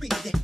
breathe.